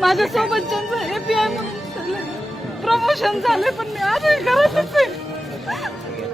माझ्या सोबतच्यांचं एपीआय म्हणून प्रमोशन झाले पण मी आजही घरातच आहे.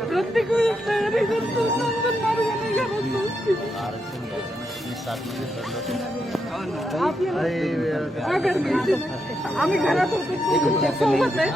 प्रत्येक तयारी करतो नंतर घरात. आपल्याला नाही. आम्ही घरात होतो सोबत आहे.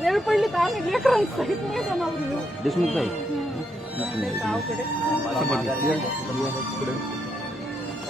वेळ पडली तर आम्ही नाही जाणार देशमुख ताई.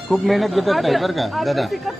खूप मेहनत घेतात ताई बरं का? दादा. अभ्यासिका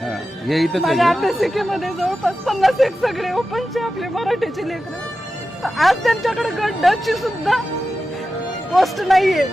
हा हे इथंच माझ्या आहे अभ्यासिकेमध्ये जवळपास पन्नास एक सगळे ओपनचे आपले मराठीचे लेकर. आज त्यांच्याकडे गट डची सुद्धा पोस्ट नाहीये.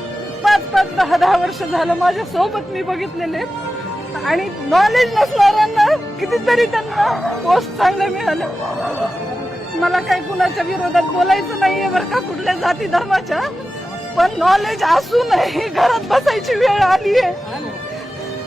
पाच पाच दहा दहा वर्ष झालं माझ्या सोबत मी बघितलेले. आणि नॉलेज नसणाऱ्यांना कितीतरी त्यांना पोस्ट चांगले मिळाले. मला काही कुणाच्या विरोधात बोलायचं नाहीये बरं का कुठल्या जाती धर्माच्या. पण नॉलेज असूनही घरात बसायची वेळ आली आहे.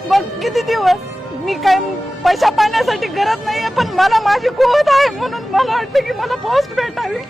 मग किती दिवस? मी काय पैसा पाण्यासाठी गरज नाहीये पण मला माझी कुवत आहे म्हणून मला वाटतं की मला पोस्ट भेटावी.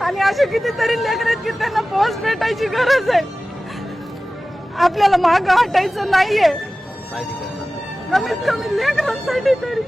आणि असे कितीतरी लेकर आहेत की त्यांना पोस्ट भेटायची गरज आहे. आपल्याला माग हटायचं नाहीये. कमीत कमी लेकरांसाठी तरी.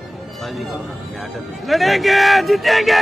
लड़ेंगे जीतेंगे!